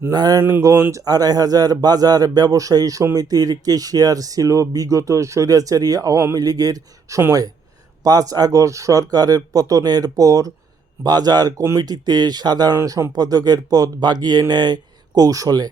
নারায়ণগঞ্জ আড়াই হাজার বাজার ব্যবসায়ী সমিতির কেশিয়ার ছিল বিগত স্বৈরাচারী আওয়ামী লীগের সময়ে। পাঁচ আগস্ট সরকারের পতনের পর বাজার কমিটিতে সাধারণ সম্পাদকের পদ ভাগিয়ে নেয় কৌশলে।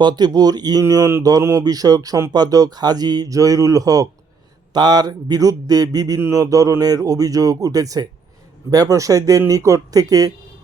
ফতেপুর ইউনিয়ন ধর্ম বিষয়ক সম্পাদক হাজী জহিরুল হক তার বিরুদ্ধে বিভিন্ন ধরনের অভিযোগ উঠেছে। ব্যবসায়ীদের নিকট থেকে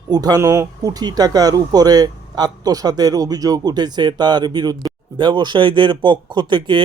উঠানো কোটি টাকার উপরে আত্মসাতের অভিযোগ উঠেছে তার বিরুদ্ধে। ব্যবসায়ীদের পক্ষ থেকে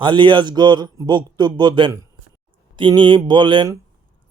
আলিয়াজগর বক্তব্য দেন। তিনি বলেন,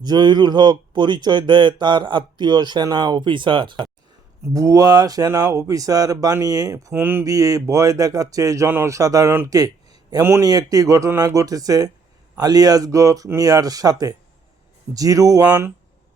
জহিরুল হক পরিচয় দেয় তার আত্মীয় সেনা অফিসার। বুয়া সেনা অফিসার বানিয়ে ফোন দিয়ে ভয় দেখাচ্ছে জনসাধারণকে। এমনই একটি ঘটনা ঘটেছে আলিয়াজগর মিয়ার সাথে। Zero one,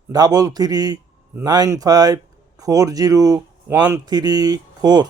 double three, nine five, four zero one three four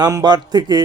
number থেকে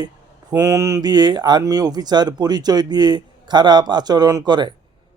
ফোন দিয়ে আর্মি অফিসার পরিচয় দিয়ে খারাপ আচরণ করে।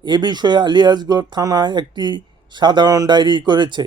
এ বিষয়ে আলিয়াজগড় থানায় একটি সাধারণ ডায়েরি করেছে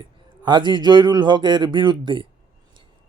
হাজি জহিরুল হকের বিরুদ্ধে।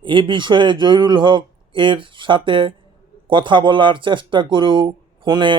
এ বিষয়ে জহিরুল হক এর সাথে কথা বলার চেষ্টা করেও ফোনে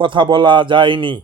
কথা বলা যায়নি।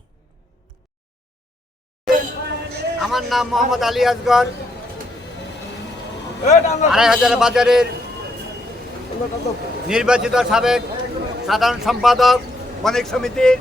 আমার নাম মোহাম্মদ আলী আসগর আড়াই হাজার বাজারের নির্বাচিত সাবেক সাধারণ সম্পাদক, বণিক সমিতির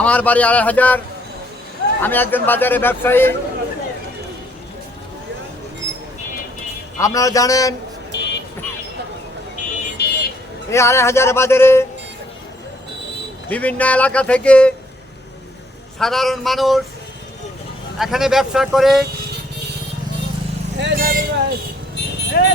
আমার বাড়ি আড়াই হাজার। আমি একজন বাজারে ব্যবসায়ী। আপনারা জানেন, এই আড়াই হাজার বাজারে বিভিন্ন এলাকা থেকে সাধারণ মানুষ এখানে ব্যবসা করে।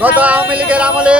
গত আওয়ামী লীগের আমলে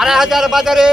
আড়াই হাজার বাজারে,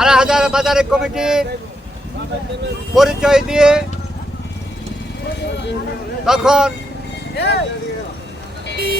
আড়াই হাজার বাজারে কমিটির পরিচয় দিয়ে তখন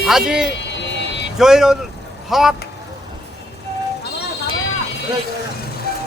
হাজি জহিরুল হক,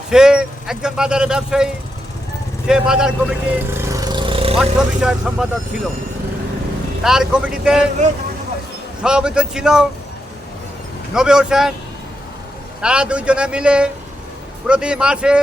সে একজন বাজারে ব্যবসায়ী, সে বাজার কমিটির অর্থ সম্পাদক ছিল। তার কমিটিতে সভাপতি ছিল নবী হোসেন। তারা দুইজনে মিলে প্রতি মাসে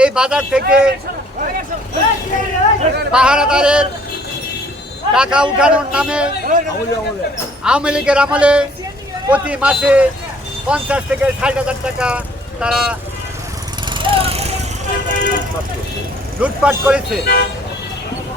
এই বাজার থেকে পাহারাদারের টাকা উঠানোর নামে আওয়ামী লীগের আমলে প্রতি মাসে পঞ্চাশ থেকে ষাট হাজার টাকা তারা লুটপাট করেছে।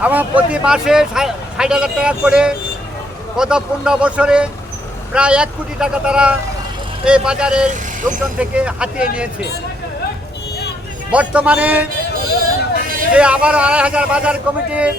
এবং প্রতি মাসে ষাট হাজার টাকা করে গত পনেরো বছরে প্রায় এক কোটি টাকা তারা এই বাজারের লোকজন থেকে হাতিয়ে নিয়েছে। বর্তমানে সে আবারও আড়াই হাজার বাজার কমিটির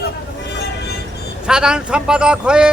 সাধারণ সম্পাদক হয়ে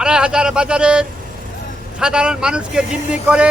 আড়াই হাজার বাজারের সাধারণ মানুষকে জিম্মি করে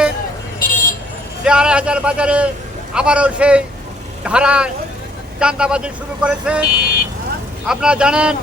সে আড়াই হাজার বাজারে আবারও সেই ধারা চান্দাবাজি শুরু করেছে। আপনারা জানেন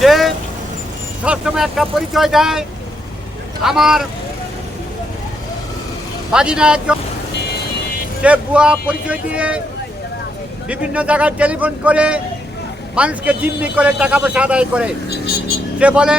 যে সবসময় একটা পরিচয় দেয় আমার বাজিনা একজন। সে বুয়া পরিচয় দিয়ে বিভিন্ন জায়গায় টেলিফোন করে মানুষকে জিম্মি করে টাকা পয়সা আদায় করে। সে বলে,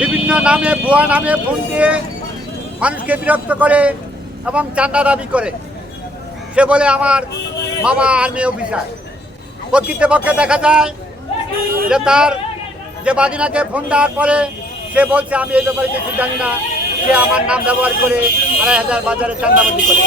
বিভিন্ন নামে ভুয়া নামে ফোন দিয়ে মানুষকে বিরক্ত করে এবং চান্দা দাবি করে। সে বলে আমার মামা আর্মি অফিসার। প্রকৃতপক্ষে দেখা যায় যে তার যে বাগিনাকে ফোন দেওয়ার পরে সে বলছে, আমি এই ব্যাপারে কিছু জানি না। সে আমার নাম ব্যবহার করে আড়াই হাজার বাজারে চান্দাবাজি করে।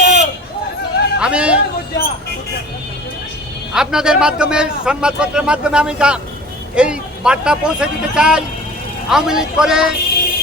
আমি আপনাদের মাধ্যমে, সংবাদপত্রের মাধ্যমে আমি এই বার্তা পৌঁছে দিতে চাই, আওয়ামী লীগ করে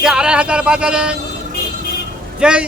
যে আড়াই হাজার বাজারে যেই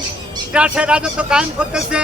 ট্রাসের রাজত্ব কায়েম করতেছে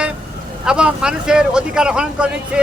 এবং মানুষের অধিকার হরণ করে নিচ্ছে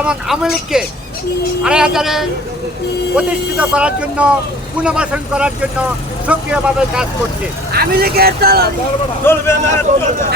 এবং আওয়ামী লীগকে আড়াই হাজারে প্রতিষ্ঠিত করার জন্য পুনর্বাসন করার জন্য সক্রিয়ভাবে কাজ করছে। আমি লীগের দালালি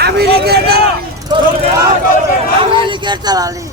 আমি লীগের দালালি আমি লীগের দালালি।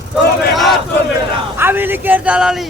আমি লীগের দালালি।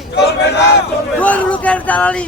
গরু লোকের দালালি।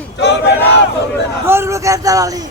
লোকের দালালি।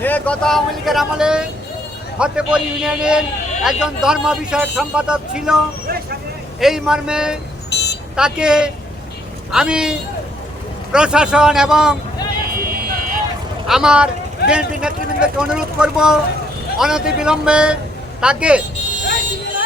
যে গত আওয়ামী লীগের আমলে ফতেপুর ইউনিয়নের একজন ধর্ম বিষয়ক সম্পাদক ছিল। এই মর্মে তাকে আমি প্রশাসন এবং আমার বিএনপি নেতৃবৃন্দকে অনুরোধ করব অনতি বিলম্বে তাকে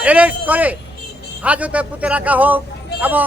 অ্যারেস্ট করে হাজতে পুঁতে রাখা হোক এবং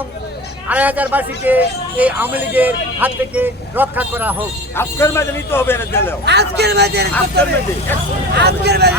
আড়াই হাজার বাসীকে এই আওয়ামী লীগের হাত থেকে রক্ষা করা হোক। আজকের মাঝে নিতে হবে না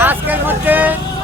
আজকের মধ্যে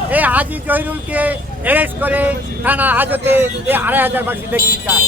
এই হাজি জহিরুলকে অ্যারেস্ট করে থানা হাজতে এই আড়াই হাজার বাসী দেখতে চাই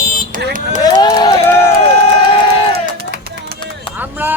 আমরা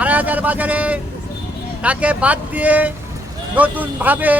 আড়াই হাজার বাজারে তাকে বাদ দিয়ে নতুনভাবে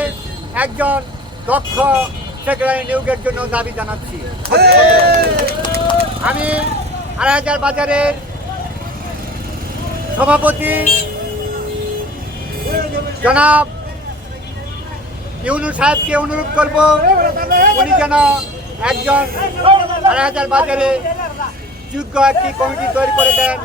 একজন দক্ষ সেক্রেটারি নিয়োগের জন্য দাবি জানাচ্ছি। আমি আড়াই হাজার বাজারের সভাপতি জনাব ইউনু সাহেবকে অনুরোধ করব উনি যেন একজন আড়াই হাজার বাজারে যোগ্য একটি কমিটি তৈরি করে দেন।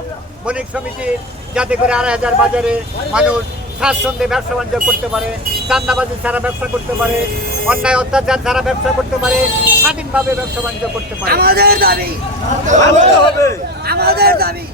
বণিক সমিতি যাতে করে আড়াই হাজার বাজারে মানুষ স্বাচ্ছন্দ্যে ব্যবসা বাণিজ্য করতে পারে চান্দাবাজি ছাড়া ব্যবসা করতে পারে অন্যায় অত্যাচার ছাড়া ব্যবসা করতে পারে স্বাধীনভাবে ব্যবসা বাণিজ্য করতে পারে। আমাদের দাবি। আমাদের দাবি। হবে। আমাদের দাবি।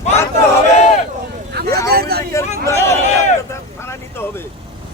হবে।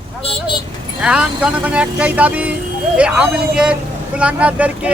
এখন জনগণের একটাই দাবি, এই আওয়ামী লীগের কুলাঙ্গারদেরকে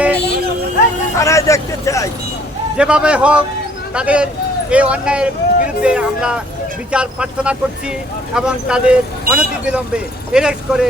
থানায় দেখতে চাই যেভাবে হোক, তাদের এই অন্যায়ের বিরুদ্ধে আমরা বিচার প্রার্থনা করছি এবং তাদের অনতি বিলম্বে এরেস্ট করে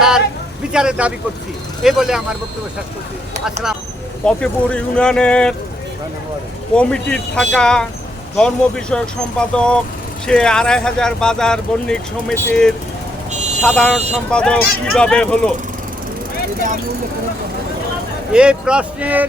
তার বিচারের দাবি করছি। এই বলে আমার বক্তব্য শেষ করছি। আসসালাম। ফতেপুর ইউনিয়নের কমিটির থাকা ধর্ম বিষয়ক সম্পাদক, সে আড়াই হাজার বাজার বণিক সমিতির সাধারণ সম্পাদক কীভাবে হলো? এই প্রশ্নের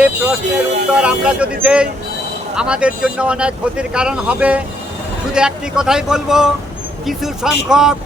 এই প্রশ্নের উত্তর আমরা যদি দেই, আমাদের জন্য অনেক ক্ষতির কারণ হবে। শুধু একটি কথাই বলব, কিছু সংখ্যক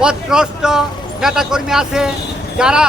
পদভ্রষ্ট নেতাকর্মী আছে, যারা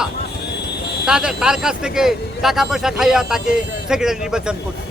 তাদের, তার কাছ থেকে টাকা পয়সা খাইয়া তাকে সেক্রেটারি নির্বাচন করছে।